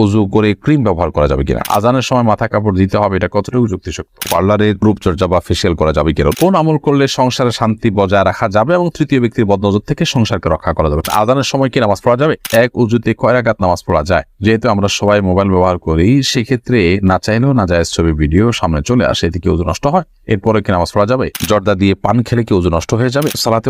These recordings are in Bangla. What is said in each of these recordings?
অজু করে ক্রিম ব্যবহার করা যাবে কিনা? আজানের সময় মাথা কাপড় দিতে হবে, এটা কতটুকু যুক্তিযুক্ত পার্লারে রূপচর্চা বা ফেসিয়াল করা যাবে কিনা? কোন আমল করলে সংসারে শান্তি বজায় রাখা যাবে এবং তৃতীয় ব্যক্তির বদনজর থেকে সংসারকে রক্ষা করা যাবে? আজানের সময় কি নামাজ পড়া যাবে? এক উজুতে কয় রাকাত নামাজ পড়া যায়? যেহেতু আমরা সবাই মোবাইল ব্যবহার করি, সেক্ষেত্রে না চাইলেও না যায় ছবি, ভিডিও সামনে চলে আসে, এতে কি ওজু নষ্ট হয়? এরপরে কি নামাজ পড়া যাবে? জর্দা দিয়ে পান খেলে কি ওজু নষ্ট হয়ে যাবে? সালাতে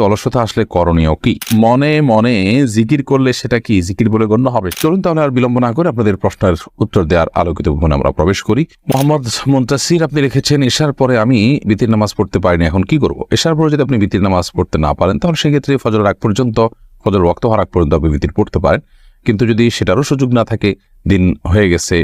অলসতা আসলে করণীয় কি? মনে মনে জিকির করলে সেটা কি? জিকির বলে গণ্য হবে? চলুন তাহলে আর বিলম্ব না করে আপনাদের প্রশ্নের উত্তর দেওয়ার আলোকিত ভবনে আমরা প্রবেশ করি। মোহাম্মদ মুন্তাসির আপনি লিখেছেন এশার পরে আমি বিতির নামাজ পড়তে পারিনি, এখন কি করব? এশার পরে যদি আপনি বিতির নামাজ পড়তে না পারেন, তাহলে সেক্ষেত্রে ফজর আগ পর্যন্ত ফজর রক্ত হওয়ার আগ পর্যন্ত আপনি বিতির পড়তে পারেন। কিন্তু যদি সেটারও সুযোগ না থাকে, দিন হয়ে গেছে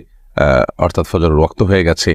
অর্থাৎ ফজর রক্ত হয়ে গেছে,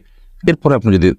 এরপরে আপনি যদি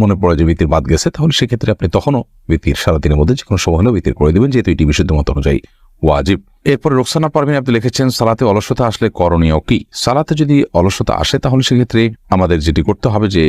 মনে পড়ে যে বিতির বাদ গেছে, তাহলে সেক্ষেত্রে আপনি তখনও বিতির, সারাদিনের মধ্যে যে কোনো সময় হলেও বিতির করে দেবেন, যেহেতু এটি বিশুদ্ধ মত অনুযায়ী ওয়াজিব। এরপরে রোকসানা পারভিন আপনি লিখেছেন, সালাতে অলসতা আসলে করণীয় কি? সালাতে যদি অলসতা আসে, তাহলে সেক্ষেত্রে আমাদের যেটি করতে হবে যে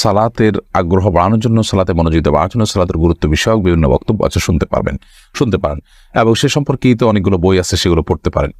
সালাতের আগ্রহ বাড়ানোর জন্য, সালাতে মনোযোগিতা বাড়ানোর জন্য সালাতের গুরুত্ব বিষয়ক বিভিন্ন বক্তব্য আছে, শুনতে পারবেন, শুনতে পারেন। এবং সে সম্পর্কে তো অনেকগুলো বই আছে, সেগুলো পড়তে পারেন।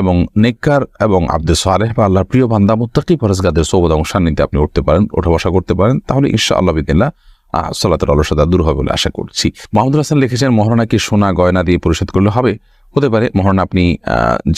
এবং নেককার এবং আব্দে সালেহ বা আল্লাহর প্রিয় বান্দা, মুত্তাকি ফরজগাদের সৌবদ সান্নিধ্যে আপনি উঠতে পারেন ওঠা বসা করতে পারেন। তাহলে ঈশা আল্লাহ বিদিল্লা সালাতের অলসতা দূর হবে বলে আশা করছি। মাহমুদুল হাসান লিখেছেন মহারণা কি সোনা গয়না দিয়ে পরিশোধ করলে হবে। হতে পারে। মহারণা আপনি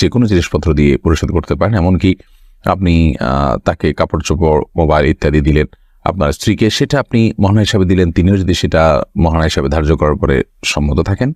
যে কোনো জিনিসপত্র দিয়ে পরিশোধ করতে পারেন। এমনকি আপনি তাকে কাপড় চোপড় মোবাইল ইত্যাদি দিলেন আপনার স্ত্রীকে, সেটা আপনি মহানা হিসাবে দিলেন, তিনিও যদি সেটা মহানা হিসাবে ধার্য করার পরে সম্মত থাকেন,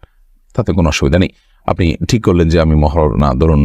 তাতে কোনো অসুবিধা নেই। আপনি ঠিক করলেন যে, আমি মহারণা ধরুন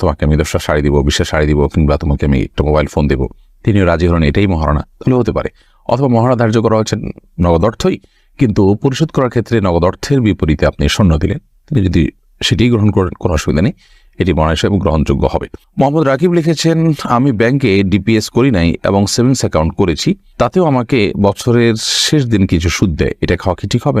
তোমাকে আমি দশটা শাড়ি দিব বিশেষ শাড়ি দিব, কিংবা তোমাকে আমি একটা মোবাইল ফোন দেবো। তিনিও রাজি হলেন, এটাই মহারণা তাহলে হতে পারে। অথবা মহারণা ধার্য করা হচ্ছে নগদ অর্থই, কিন্তু পরিশোধ করার ক্ষেত্রে নগদ অর্থের বিপরীতে আপনি স্বর্ণ দিলেন। তিনি যদি সেটিই গ্রহণ করেন কোনো অসুবিধা নেই। এটি মনে হিসেবে গ্রহণযোগ্য হবে। মোহাম্মদ রাকিব লিখেছেন, আমি ব্যাংকে ডিপিএস করি নাই এবং সেভিংস অ্যাকাউন্ট করেছি। তাতেও আমাকে বছরের শেষ দিন কিছু সুদ দেয়। এটা খাওয়া কি ঠিক হবে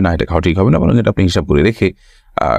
না? এটা খাওয়া ঠিক হবে না? বরং এটা আপনি হিসাব করে রেখে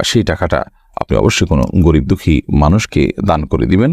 সেই টাকাটা আপনি অবশ্যই কোনো গরিব দুঃখী মানুষকে দান করে দিবেন।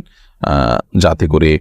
যাতে করে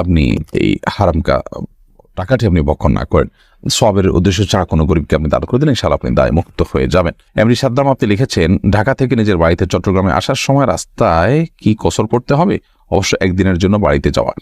আপনি এই হারামকা টাকাটি আপনি বক্ষণ না করেন। সবের উদ্দেশ্য ছাড়া কোনো গরিবকে আপনি দান করে দিলেন সাল আপনি দায় মুক্ত হয়ে যাবেন। এমনি সাদ্দাম, আপনি লিখেছেন, ঢাকা থেকে নিজের বাড়িতে চট্টগ্রামে আসার সময় রাস্তায় কি কসর করতে হবে? অবশ্য একদিনের জন্য বাড়িতে যাওয়া।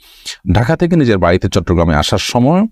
ঢাকা থেকে নিজের বাড়িতে চট্টগ্রামে আসার সময়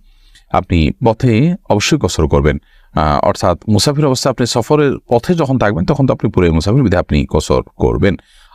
আপনি পথে অবশ্যই কসর করবেন। অর্থাৎ মুসাফির অবস্থা, আপনি সফরের পথে যখন থাকবেন, তখন তো আপনি পুরো মুসাফির বিধে আপনি কসর করবেন।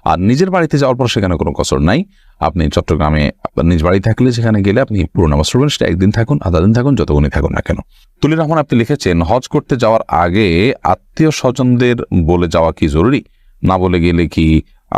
আর নিজের বাড়িতে যাওয়ার পর সেখানে কোনো কসর নাই। আপনি চট্টগ্রামে আপনার নিজ বাড়ি থাকলে সেখানে গেলে আপনি পুরো নামাজ পড়বেন, সেটা একদিন থাকুন, আধা দিন থাকুন যতক্ষণই থাকুন না কেন। তুলির রহমান, আপনি লিখেছেন, হজ করতে যাওয়ার আগে আত্মীয় স্বজনদের বলে যাওয়া কি জরুরি? না বলে গেলে কি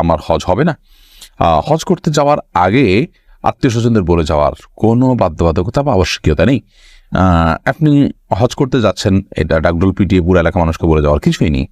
আমার হজ হবে না? হজ করতে যাওয়ার আগে আত্মীয় স্বজনদের বলে যাওয়ার কোনো বাধ্যবাধকতা বা আবশ্যকীয়তা নেই। আপনি হজ করতে যাচ্ছেন, এটা ডাকডোল পিটিয়ে পুরো এলাকা মানুষকে বলে যাওয়ার কিছুই নেই।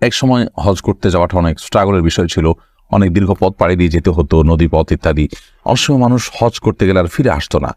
এক সময় হজ করতে যাওয়াটা অনেক স্ট্রাগলের বিষয় ছিল। অনেক দীর্ঘ পথ পাড়ি দিয়ে যেতে হতো, নদী পথ ইত্যাদি। অনেক সময় মানুষ হজ করতে গেলে আর ফিরে আসতো না।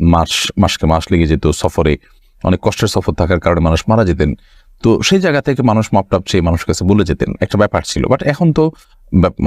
মাস, মাসকে মাস লেগে যেত সফরে। অনেক কষ্টের সফর থাকার কারণে মানুষ মারা যেতেন। তো সেই জায়গা থেকে মানুষ মাপটাপ চেয়ে মানুষের কাছে বলে যেতেন। একটা ব্যাপার ছিল। বাট এখন তো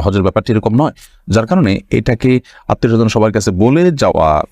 হজের ব্যাপারটি এরকম নয়। যার কারণে এটাকে আত্মীয় স্বজন সবার কাছে বলে যাওয়া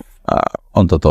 অন্তত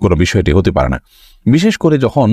কোনো বিষয়টি হতে পারে না। বিশেষ করে যখন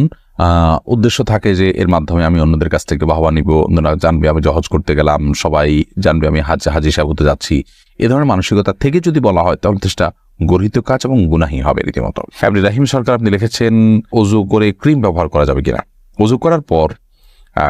উদ্দেশ্য থাকে যে এর মাধ্যমে আমি অন্যদের কাছ থেকে বাহবা নিব, অন্যরা জানবে আমি জহজ করতে গেলাম, সবাই জানবে আমি হাজি হাজি সাহেব হতে যাচ্ছি, এ ধরনের মানসিকতা থেকে যদি বলা হয় তাহলে চেষ্টা গর্হিত কাজ এবং গুনাহি হবে রীতিমতো। আপনি রাহিম সরকার, আপনি লিখেছেন অজু করে ক্রিম ব্যবহার করা যাবে কিনা? অজু করার পর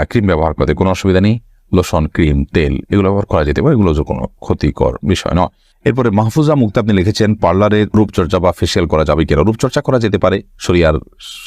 ক্রিম ব্যবহার করতে কোনো অসুবিধা নেই, লোশন, ক্রিম, তেল, এগুলো ব্যবহার করা যেতে পারে, এগুলো কোনো ক্ষতিকর বিষয় নয়। এরপরে মাহফুজা মুক্তা আপনি লিখেছেন, পার্লারে রূপচর্চা বা ফেসিয়াল করা যাবে কিনা? রূপচর্চা করা যেতে পারে, শরিয়ার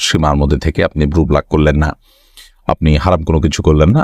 সীমার মধ্যে থেকে আপনি ব্রু ব্লাক করলেন না। আপনি হারাম কোনো কিছু করলেন না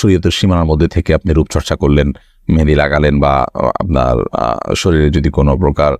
শরীয়তের সীমানার মধ্যে থেকে আপনি রূপচর্চা করলেন, মেহেদি লাগালেন বা আপনার শরীরে যদি কোনো প্রকার,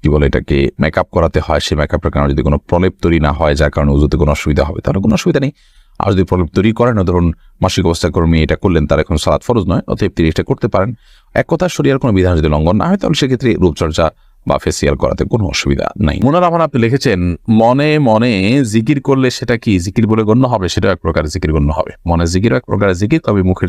কি বলে এটাকে মেকআপ করাতে হয়, সেই মেকআপের কারণে যদি কোনো প্রলেপ তৈরি না হয়, যার কারণে উজুতে কোনো অসুবিধা হবে, তাহলে কোনো অসুবিধা নেই। আর যদি প্রলেপ তৈরি করেন ধরুন মাসিক অবস্থা কর্মী এটা করলেন, তার এখন সালাদ ফরজ নয়, অতএব তিনি এটা করতে পারেন। এক কথা শরীরের কোনো বিধান যদি লঙ্ঘন না হয়, তাহলে সেক্ষেত্রে রূপচর্চা বা ফেসিয়াল করাতে কোনো অসুবিধা নাই। মোনার রহমান আপনি লিখেছেন, মনে মনে জিকির করলে সেটা কি জিকির বলে গণ্য হবে? সেটা এক প্রকার জিকির গণ্য হবে। মনে জিকির এক প্রকার জিকির, তবে মুখের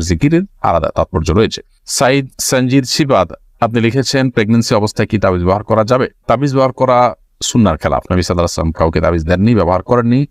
জিকিরের আলাদা তাৎপর্য রয়েছে। সাইদ সঞ্জিত শিবাদ, আপনি লিখেছেন প্রেগনেন্সি অবস্থায় কি তাবিজ ব্যবহার করা যাবে? তাবিজ ব্যবহার করা সুন্নার খেলাফ নবী আসলাম কাউকে তাবিজ দেননি, ব্যবহার করেননি,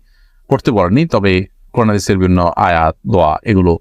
করতে বলেননি তবে করোনাদিসের বিভিন্ন আয়াত, দোয়া এগুলো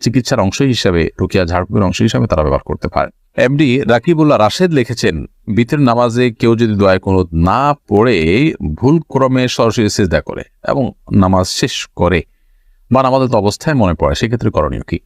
চিকিৎসার অংশ হিসাবে, রুকিয়া ঝাড়ফুঁকের অংশ হিসাবে তারা ব্যবহার করতে পারে। এমডি রাকিবুল্লাহ রাশেদ লিখেছেন, বিতের নামাজে কেউ যদি দোয়া কোনো না পড়ে, ভুল ক্রমে সরাসরি সিজদা করে এবং নামাজ শেষ করে বা নামাজের অবস্থায় মনে পড়ে, সেক্ষেত্রে করণীয় কি?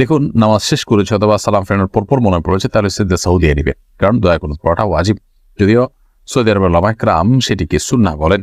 দেখুন, নামাজ শেষ করেছে অথবা সালাম ফেরানোর পরপর মনে পড়েছে, তাহলে সিদ্ধা সৌদিয়ে নিবে কারণ দয়া কোনো পড়াটা ওয়াজিব। যদিও সৌদি আরবের লামাকরাম সেটিকে সুন্না বলেন।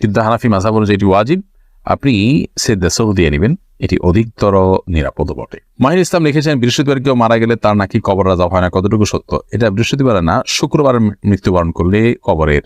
কিন্তু হানাফি মাসা বলে যে এটি ওয়াজিব। আপনি সিদ্ধা সৌদিয়ে নেবেন, এটি অধিকতর নিরাপদ বটে। মাহির ইসলাম লিখেছেন, বৃহস্পতিবার কেউ মারা গেলে তার নাকি কবর রাজা হয় না, কতটুকু সত্য? এটা বৃহস্পতিবার না, শুক্রবার মৃত্যুবরণ করলে কবরের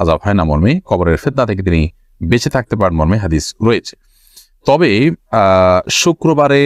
আজাব হয় না মর্মে, কবরের ফেতনা থেকে তিনি বেঁচে থাকতে পারেন মর্মে হাদিস রয়েছে। তবে শুক্রবারে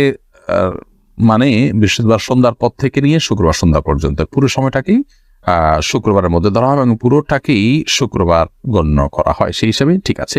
মানে বৃহস্পতিবার সন্ধ্যার পর থেকে নিয়ে শুক্রবার সন্ধ্যা পর্যন্ত, পুরো সময়টাকেই শুক্রবারের মধ্যে ধরা হয় এবং পুরোটাকেই শুক্রবার গণ্য করা হয়। সেই হিসাবে ঠিক আছে।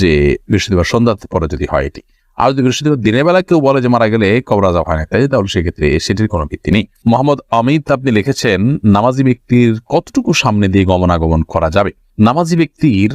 যে বৃহস্পতিবার সন্ধ্যার পরে যদি হয় এটি। আর যদি বৃহস্পতিবার দিনের বেলা কেউ বলে যে মারা গেলে কবর আজাব হয় না, তাই তাহলে সেক্ষেত্রে সেটির কোনো ভিত্তি নেই। মোহাম্মদ অমিত, আপনি লিখেছেন, নামাজি ব্যক্তির কতটুকু সামনে দিয়ে গমনাগমন করা যাবে? নামাজি ব্যক্তির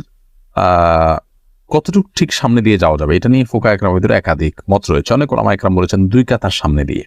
কতটুকু ঠিক সামনে দিয়ে যাওয়া যাবে? এটা নিয়ে ফোকা একরাম ভিতরে একাধিক মত রয়েছে। অনেক ওলামা একরাম বলেছেন দুই কাতার সামনে দিয়ে।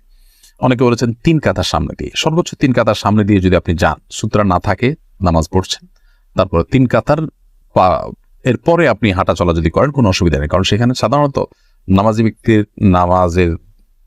অনেকে বলেছেন তিন কাতার সামনে দিয়ে। সর্বোচ্চ তিন কাতার সামনে দিয়ে যদি আপনি যান, সূত্রা না থাকে, নামাজ পড়ছেন। তারপর তিন কাতার এরপরে আপনি হাঁটা চলা যদি করেন, কোনো অসুবিধা নেই। কারণ সেখানে সাধারণত নামাজি ব্যক্তির নামাজের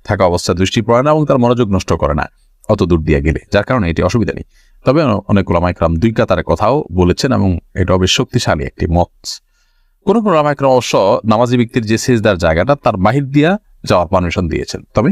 থাকা অবস্থায় দৃষ্টি পড়ে না এবং তার মনোযোগ নষ্ট করে না অত দূর দিয়ে গেলে, যার কারণে এটি অসুবিধা নেই। তবে অনেক ওলামা একরাম দুই কাতারের কথাও বলেছেন এবং এটা বেশ শক্তিশালী একটি মত। কোনো কোন রামায়করা অবশ্য নামাজি ব্যক্তির যে সেজদার জায়গাটা, তার বাহির দিয়া যাওয়ার পারমিশন দিয়েছেন। তবে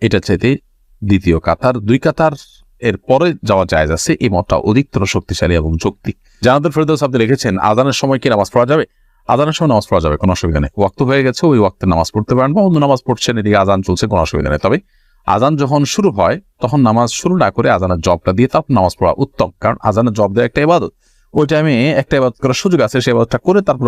এটা চাইতে দ্বিতীয় কাতার, দুই কাতার এর পরে যাওয়া যায় আছে। এই মতটা অধিকতর শক্তিশালী এবং যৌক্তিক। জানাতুল ফেরদৌস আপনি লিখেছেন আদানের সময় কি নামাজ পড়া যাবে? আদানের সময় নামাজ পড়া যাবে, কোনো অসুবিধা নেই। ওয়াক্ত হয়ে গেছে, ওই ওয়াক্তে নামাজ পড়তে পারেন বা অন্য নামাজ পড়ছেন, এদিকে আজান চলছে, কোনো অসুবিধা নেই। তবে আজান যখন শুরু হয়, তখন নামাজ শুরু না করে আজানের জবটা দিয়ে তারপর নামাজ পড়া উত্তম। কারণ আজানের জব দেওয়া একটা ইবাদত। ওই টাইমে একটা ইবাদত করার সুযোগ আছে, সেই করে তারপর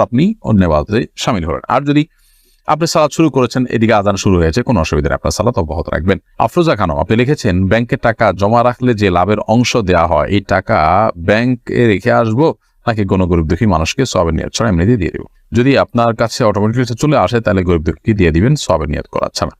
আপনি অন্য ইবাদতে সামিল হবেন আর যদি আপনি সালাদ শুরু করেছেন, এদিকে আদান শুরু হয়েছে, কোনো অসুবিধা আপনার সালাত অব্যাহত রাখবেন। আফরোজা খানম, আপনি লিখেছেন, ব্যাংকে টাকা জমা রাখলে যে লাভের অংশ দেওয়া হয়, এই টাকা ব্যাংকে রেখে আসব, নাকি কোনো গরিব দুঃখী মানুষকে সবের নিয়ত ছাড়া এমনি দিয়ে দেবো? যদি আপনার কাছে অটোমেটিকলি চলে আসে, তাহলে গরিব দুঃখী দিয়ে দিবেন, সবের নিয়ত করা ছাড়া।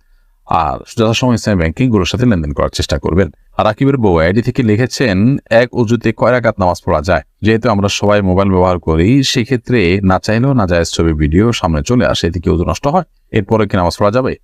আর যথাসময় ইসলামী ব্যাংকিংগুলোর সাথে লেনদেন করার চেষ্টা করবেন। রাকিবের বউ আইডি থেকে লিখেছেন, এক উজুতে কয় রাকাত নামাজ পড়া যায়? যেহেতু আমরা সবাই মোবাইল ব্যবহার করি, সেক্ষেত্রে না চাইলেও না যায় ছবি, ভিডিও সামনে চলে আসে এদিকে উজু নষ্ট হয়? এরপরে কি নামাজ পড়া যাবে?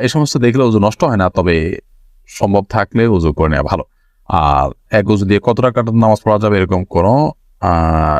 এই সমস্ত দেখলে উজু নষ্ট হয় না, তবে সম্ভব থাকলে উজু করে নেওয়া ভালো। আর এক উজু দিয়ে কত রাকাত নামাজ পড়া যাবে এরকম কোনো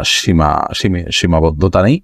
সীমা, সীমে- সীমাবদ্ধতা নেই।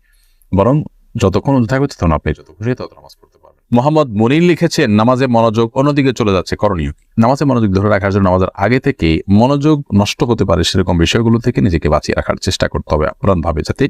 বরং যতক্ষণ উজু থাকবে তখন আপনি যত খুশি তত নামাজ পারবেন মোহাম্মদ মনির লিখেছেন নামাজে মনোযোগ অন্যদিকে চলে যাচ্ছে, করণীয় নামাজে মনোযোগ ধরে রাখার জন্য নামাজের আগে থেকে মনোযোগ নষ্ট হতে পারে সেরকম বিষয়গুলো থেকে নিজেকে বাঁচিয়ে রাখার চেষ্টা করতে হবে আপ্রাণ ভাবে যাতে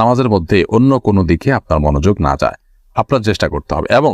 নামাজের মধ্যে অন্য কোনো দিকে আপনার মনোযোগ না যায়। আপনার চেষ্টা করতে হবে এবং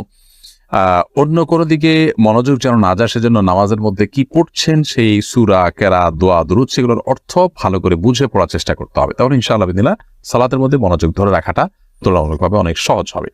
অন্য কোনো দিকে মনোযোগ যেন না যায় সেজন্য নামাজের মধ্যে কি পড়ছেন সেই সুরা, কেরা, দোয়া, দুরুদ সেগুলোর অর্থ ভালো করে বুঝে পড়ার চেষ্টা করতে হবে। তাহলে ইনশাআল্লাহ বিদিনা সালাতের মধ্যে মনোযোগ ধরে রাখাটা তুলনামূলকভাবে অনেক সহজ হবে।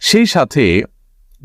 সেই সাথে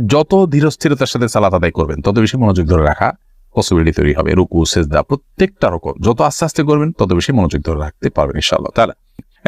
যত ধীরস্থিরতার সাথে সালাত আদায় করবেন, তত বেশি মনোযোগ ধরে রাখা পসিবিলিটি তৈরি হবে। রুকু, সেজদা, প্রত্যেকটা রকম যত আস্তে আস্তে করবেন, তত বেশি মনোযোগ ধরে রাখতে পারবেন ইনশাআল্লাহ। তাহলে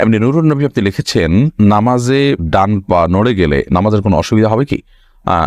এমনি নুরুন নবী আপনি লিখেছেন, নামাজে ডান পা নড়ে গেলে নামাজের কোনো অসুবিধা হবে কি?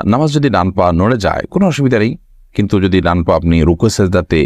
নামাজ যদি ডান পা নড়ে যায়, কোনো অসুবিধা নেই। কিন্তু যদি ডান পা আপনি রুকু, সেজদাতে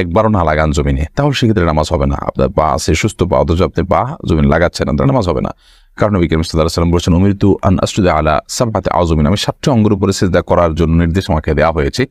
একবারও না লাগান জমিনে, তাহলে সেক্ষেত্রে নামাজ হবে না। আপনার পা আছে সুস্থ পা, অথচ আপনি পা জমিন লাগাচ্ছেন তাহলে নামাজ হবে না। কারণ নবী করিম সাল্লাহ সাল্লাম বলেছেন অমৃতু আন আসুদে আলা সাবহাতে আজমিন আমি সাতটি অঙ্গের উপরে সেজদা করার জন্য নির্দেশ আমাকে দেওয়া হয়েছে।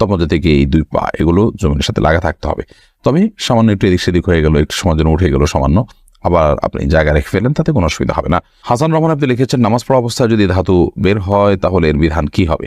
তখন থেকে এই দুই পা, এগুলো জমিনের সাথে লাগা থাকতে হবে। তবে সামান্য একটু এদিক সেদিক হয়ে গেল, একটু সময় জন্য উঠে গেল সামান্য। আবার আপনি জায়গা রেখে ফেলেন, তাতে কোনো অসুবিধা হবে না। হাসান রহমান আপনি লিখেছেন, নামাজ পড়া অবস্থায় যদি ধাতু বের হয়, তাহলে এর বিধান কি হবে?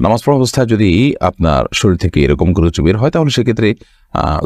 নামাজ পড়া অবস্থায় যদি আপনার শরীর থেকে এরকম কিছু বের হয়, তাহলে সেক্ষেত্রে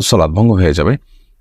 সলাৎ ভঙ্গ হয়ে যাবে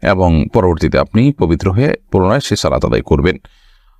এবং পরবর্তীতে আপনি পবিত্র হয়ে পুনরায় সে সালাত আদায় করবেন।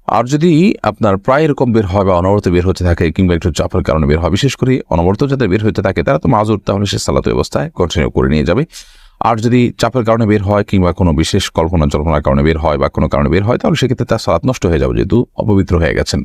আর যদি আপনার প্রায় এরকম বের হয় বা অনবরত বের হতে থাকে কিংবা একটু চাপের কারণে বের হয়, বিশেষ করে অনবরত যাদের বের হতে থাকে, তারা তো মাজুর, তাহলে সে সালাত অবস্থায় কন্টিনিউ করে নিয়ে যাবে। আর যদি চাপের কারণে বের হয় কিংবা কোনো বিশেষ কল্পনা জল্পনার কারণে বের হয় বা কোনো কারণে বের হয়, তাহলে সেক্ষেত্রে তার সালাত নষ্ট হয়ে যাবে, যেহেতু অপবিত্র হয়ে গেছেন।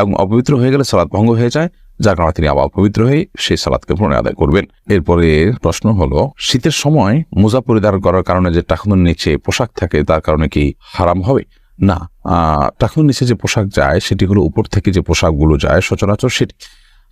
এবং অপবিত্র হয়ে গেলে সালাত ভঙ্গ হয়ে যায় যার কারণে তিনি আবার পবিত্র হয়ে সেই সালাদকে পুনরায় আদায় করবেন। এরপরে প্রশ্ন হলো শীতের সময় মোজা পরিধান করার কারণে যে টাকুনের নিচে পোশাক থাকে তার কারণে কি হারাম হবে? না আহ, টাকুনের নিচে যে পোশাক যায় সেটি হলো উপর থেকে যে পোশাকগুলো যায় সচরাচর সেটি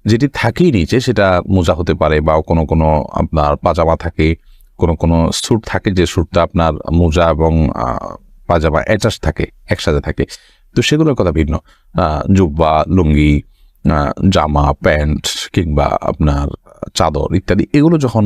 যেটি থাকেই নিচে সেটা মোজা হতে পারে বা কোনো কোনো আপনার পাজামা থাকে কোনো কোনো স্যুট থাকে যে স্যুটটা আপনার মোজা এবং পাজামা অ্যাটাচ থাকে একসাথে থাকে। তো সেগুলোর কথা ভিন্ন। জুব্বা লুঙ্গি জামা, প্যান্ট কিংবা আপনার চাদর ইত্যাদি, এগুলো যখন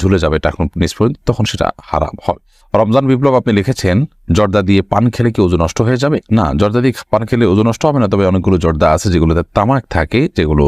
ঝুলে যাবে টাকুন নিচ পর্যন্ত, তখন সেটা হারাম হবে রমজান বিপ্লব আপনি লিখেছেন, জর্দা দিয়ে পান খেলে কি ওজন নষ্ট হয়ে যাবে? না, জর্দা দিয়ে পান খেলে ওজন নষ্ট হবে না, তবে অনেকগুলো জর্দা আছে যেগুলোতে তামাক থাকে, যেগুলো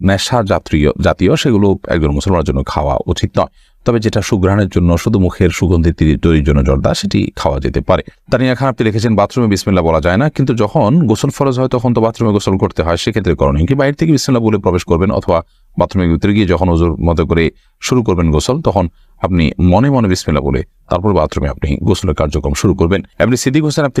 নেশা জাতীয় জাতীয়, সেগুলো একজন মুসলমানের জন্য খাওয়া উচিত নয়। তবে যেটা সুগ্রহণের জন্য, শুধু মুখের সুগন্ধি তৈরি- তৈরির জন্য জর্দা, সেটি খাওয়া যেতে পারে। তানিয়া খান, আপনি লিখেছেন, বাথরুমে বিসমিল্লা বলা যায় না। কিন্তু যখন গোসল ফরজ হয়, তখন তো বাথরুমে গোসল করতে হয়। সেক্ষেত্রে করণীয় কি? বাইরে থেকে বিসমিল্লা বলে প্রবেশ করবেন অথবা বাথরুমের ভিতরে গিয়ে যখন ওজোর মতো করে শুরু করবেন গোসল, তখন আপনি মনে মনে বিসমিল্লা বলে তারপর বাথরুমে আপনি গোসলের কার্যক্রম শুরু করবেন। এমনি সিদ্দিক হোসেন আপনি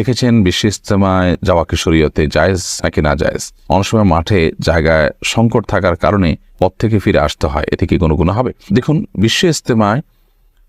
লিখেছেন বিশ্ব ইস্তেমায় যাওয়া কি শরীয়তে জায়েজ নাকি না জায়েজ? অনেক সময় মাঠে জায়গায় সংকট থাকার কারণে পথ থেকে ফিরে আসতে হয়, এতে কি কোনো গুণ হবে? দেখুন বিশ্ব ইস্তেমায়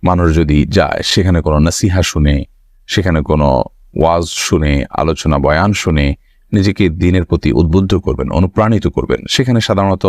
মানুষ যদি যায়, সেখানে কোনো নাসিহা শুনে, সেখানে কোনো ওয়াজ শুনে, আলোচনা, বয়ান শুনে, নিজেকে দিনের প্রতি উদ্বুদ্ধ করবেন, অনুপ্রাণিত করবেন, সেখানে সাধারণত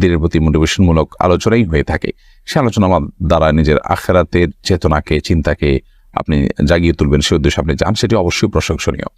দিনের প্রতি মোটিভেশনমূলক আলোচনাই হয়ে থাকে। সে আলোচনা দ্বারা নিজের আখেরাতের চেতনাকে, চিন্তাকে আপনি জাগিয়ে তুলবেন, সে উদ্দেশ্যে আপনি যান, সেটি অবশ্যই প্রশংসনীয়।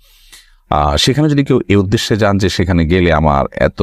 সেখানে যদি কেউ এই উদ্দেশ্যে যান যে সেখানে গেলে আমার এত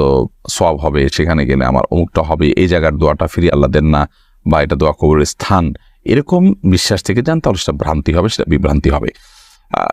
সব হবে, সেখানে গেলে আমার অমুকটা হবে, এই জায়গার দোয়াটা ফিরি আল্লাহ দেন না বা এটা দোয়া কবরের স্থান, এরকম বিশ্বাস থেকে যান, তাহলে সেটা ভ্রান্তি হবে, সেটা বিভ্রান্তি হবে।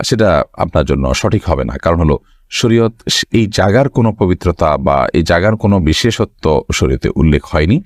সেটা আপনার জন্য সঠিক হবে না। কারণ হলো শরীয়ত এই জায়গার কোনো পবিত্রতা বা এই জায়গার কোনো বিশেষত্ব শরীয়তে উল্লেখ হয়নি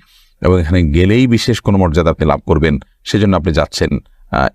এবং এখানে গেলেই বিশেষ কোনো মর্যাদা আপনি লাভ করবেন, সেজন্য আপনি যাচ্ছেন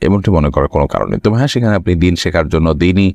এমনটি মনে করার কোনো কারণ তবে হ্যাঁ সেখানে আপনি দিন শেখার জন্য দিনই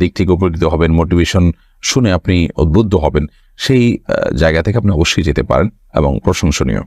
দিক থেকে উপকৃত হবেন মোটিভেশন শুনে আপনি উদ্বুদ্ধ হবেন, সেই জায়গা থেকে আপনি অবশ্যই যেতে পারেন এবং প্রশংসনীয়।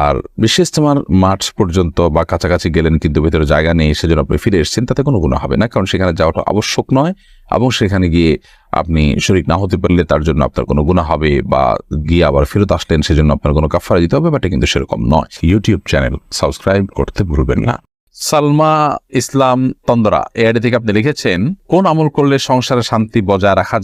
আর বিশেষ তোমার মাঠ পর্যন্ত বা কাছাকাছি গেলেন কিন্তু ভেতরে জায়গা নেই, সেজন্য আপনি ফিরে এসেছেন, তাতে কোনো গুণ হবে না, কারণ সেখানে যাওয়াটা আবশ্যক নয়। এবং সেখানে গিয়ে আপনি শরিক না হতে পারলে তার জন্য আপনার কোনো গুণা হবে বা গিয়ে আবার ফেরত আসলেন, সেজন্য আপনার কোনো কাফারা দিতে হবে বাট কিন্তু সেরকম নয়। ইউটিউব চ্যানেল সাবস্ক্রাইব করতে ভুলবেন না। সালমা ইসলাম তন্দরা আইডি থেকে আপনি লিখেছেন, কোন আমল করলে সংসারে শান্তি বজায় রাখা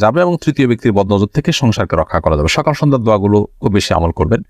যাবে এবং তৃতীয় ব্যক্তির বদনজর থেকে সংসারকে রক্ষা করা যাবে? সকাল সন্ধ্যার দোয়াগুলো খুব বেশি আমল করবেন।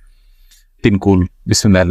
তিন কুল বিসমিল্লাহ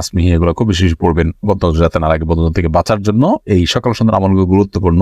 আসমি এগুলো খুব বেশি পড়বেন বদনজর যাতে না লাগে বদনজর থেকে বাঁচার জন্য। এই সকাল সন্ধ্যার আমলগুলো গুরুত্বপূর্ণ।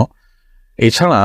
এছাড়া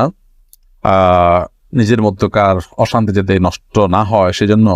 নিজের মধ্যকার অশান্তি যাতে নষ্ট না হয়, সেজন্য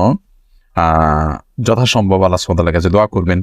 যথাসম্ভব আল্লাহ সুমতালের কাছে দোয়া করবেন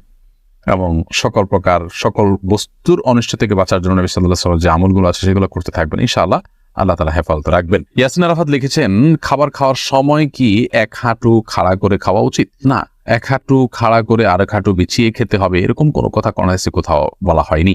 এবং সকল প্রকার সকল বস্তুর অনিষ্ট থেকে বাঁচার জন্য নবী সাল্লাহ সাল্লাম যে আমলগুলো আছে সেগুলো করতে থাকবেন। ইনশাআল্লাহ আল্লাহ তালা হেফাজত রাখবেন। ইয়াসিন আরাফাত লিখেছেন, খাবার খাওয়ার সময় কি এক হাঁটু খাড়া করে খাওয়া উচিত? না, এক হাঁটু খাড়া করে আরেক হাঁটু বিছিয়ে খেতে হবে, এরকম কোনো কথা কনাইসে কোথাও বলা হয়নি।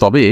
তবে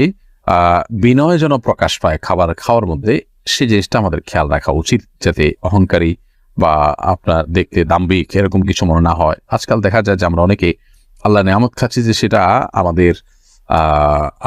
বিনয় যেন প্রকাশ পায় খাবার খাওয়ার মধ্যে সে জিনিসটা আমাদের খেয়াল রাখা উচিত যাতে অহংকারী বা আপনার দেখতে দাম্বিক এরকম কিছু মনে না হয়। আজকাল দেখা যায় যে আমরা অনেকে আল্লাহ নেয়ামত খাচ্ছি যে সেটা আমাদের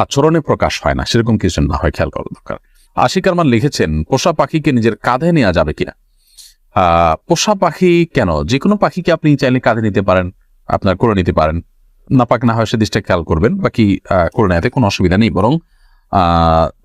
আচরণে প্রকাশ হয় না, সেরকম কিছু না হয়, খেয়াল করা দরকার। আশিক আরমান লিখেছেন, পোষা পাখিকে নিজের কাঁধে নেওয়া যাবে কিনা? পোষা পাখি কেন? যে কোনো পাখিকে আপনি চাইলে কাঁধে নিতে পারেন, আপনার করে নিতে পারেন। নাপাক না হয় সে দৃষ্টিটা খেয়াল করবেন, বাকি করে নেওয়াতে কোনো অসুবিধা নেই। বরং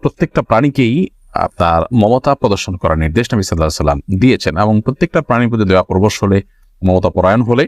প্রত্যেকটা প্রাণীকেই আপনার মমতা প্রদর্শন করার নির্দেশ নবী সাল্লাহ সাল্লাম দিয়েছেন এবং প্রত্যেকটা প্রাণীর প্রতি দেওয়া প্রবশ হলে মমতা পরায়ণ হলে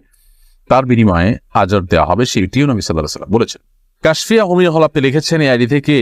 তার বিনিময়ে আজর দেওয়া হবে সেটিও নবী সাল্লাহ সাল্লাম বলেছেন। কাশফিয়া হুমিয়া হল আপনি লিখেছেন এই আইডি থেকে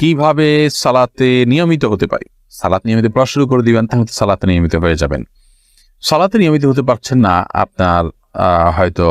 কীভাবে সালাতে নিয়মিত হতে পারি? সালাত নিয়মিত পড়া শুরু করে দিবেন, তাহলে সালাতে নিয়মিত হয়ে যাবেন। সালাতে নিয়মিত হতে পারছেন না, আপনার হয়তো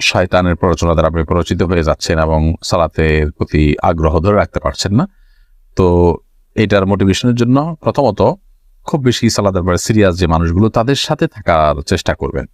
শয়তানের প্ররোচনা দ্বারা আপনি প্ররোচিত হয়ে যাচ্ছেন এবং সালাতের প্রতি আগ্রহ ধরে রাখতে পারছেন না। তো এটার মোটিভেশনের জন্য প্রথমত খুব বেশি সালাদের ব্যাপারে সিরিয়াস যে মানুষগুলো তাদের সাথে থাকার চেষ্টা করবেন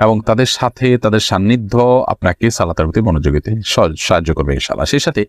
এবং তাদের সাথে তাদের সান্নিধ্য আপনাকে সালাতের প্রতি মনোযোগীতে সাহায্য করবে ইনশাআল্লাহ। সেই সাথে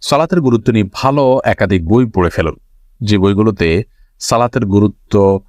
সালাতের গুরুত্ব নিয়ে ভালো একাধিক বই পড়ে ফেলুন। যে বইগুলোতে সালাতের গুরুত্ব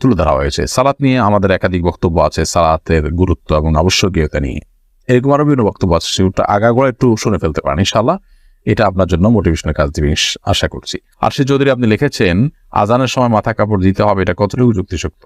তুলে ধরা হয়েছে। সালাত নিয়ে আমাদের একাধিক বক্তব্য আছে, সালাতের গুরুত্ব এবং আবশ্যকীয়তা নিয়ে। এরকম আরও বিভিন্ন বক্তব্য আছে, সেগুলো আগাগোড়া একটু শুনে ফেলতে পারেন ইনশাআল্লাহ। এটা আপনার জন্য মোটিভেশনের কাজ দিবে আশা করছি। আর সে চৌধুরী আপনি লিখেছেন, আজানের সময় মাথা কাপড় দিতে হবে, এটা কতটুকু যুক্তিযুক্ত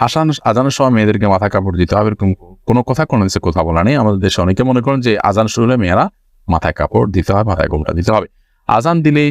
আসান আজানের সময় মেয়েদেরকে মাথা কাপড় দিতে হবে, এরকম কোনো কথা, কোনো দেশে কথা বলা নেই। আমাদের দেশে অনেকে মনে করেন যে আজান শুরু হলে মেয়েরা মাথায় কাপড় দিতে হয় মাথায় গোমটা দিতে হবে। আজান দিলে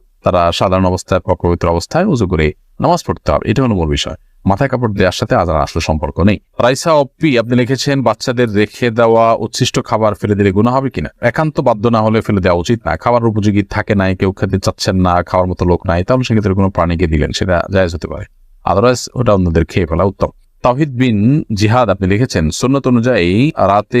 তারা সাধারণ অবস্থায় বা পবিত্র অবস্থায় উজু করে নামাজ পড়তে হবে। এটা হলো মূল বিষয়। মাথায় কাপড় দেওয়ার সাথে আজান আসলে সম্পর্ক নেই। রাইসা অপ্পি আপনি লিখেছেন, বাচ্চাদের রেখে দেওয়া উচ্ছিষ্ট খাবার ফেলে দিলে গুণা হবে কিনা? একান্ত বাধ্য না হলে ফেলে দেওয়া উচিত না। খাবার উপযোগী থাকে নাই, কেউ খেতে চাচ্ছেন না, খাওয়ার মতো লোক নাই, তাহলে সেক্ষেত্রে কোনো প্রাণীকে দিলেন, সেটা জায়েজ হতে পারে। আদারওয়াইজ ওটা অন্যদের খেয়ে ফেলা উত্তম। তাহিদ বিন জিহাদ, আপনি লিখেছেন, সুন্নত অনুযায়ী রাতে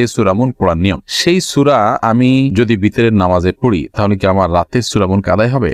সুরামুন পড়ার নিয়ম। সেই সুরা আমি যদি বিতরের নামাজে পড়ি, তাহলে কি আমার রাতে সুরামুন কাদাই হবে?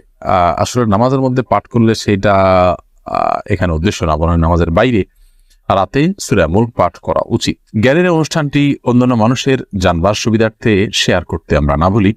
আসলে নামাজের মধ্যে পাঠ করলে সেটা এখানে উদ্দেশ্য না বরং নামাজের বাইরে রাতে সুরামুল পাঠ করা উচিত গ্যালারি অনুষ্ঠানটি অন্যান্য মানুষের জানবার সুবিধার্থে শেয়ার করতে আমরা না বলি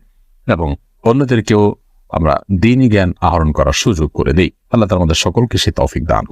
এবং অন্যদেরকেও আমরা দিনই জ্ঞান আহরণ করার সুযোগ করে দিই আল্লাহ তার মধ্যে সকলকে সে তফিক দান।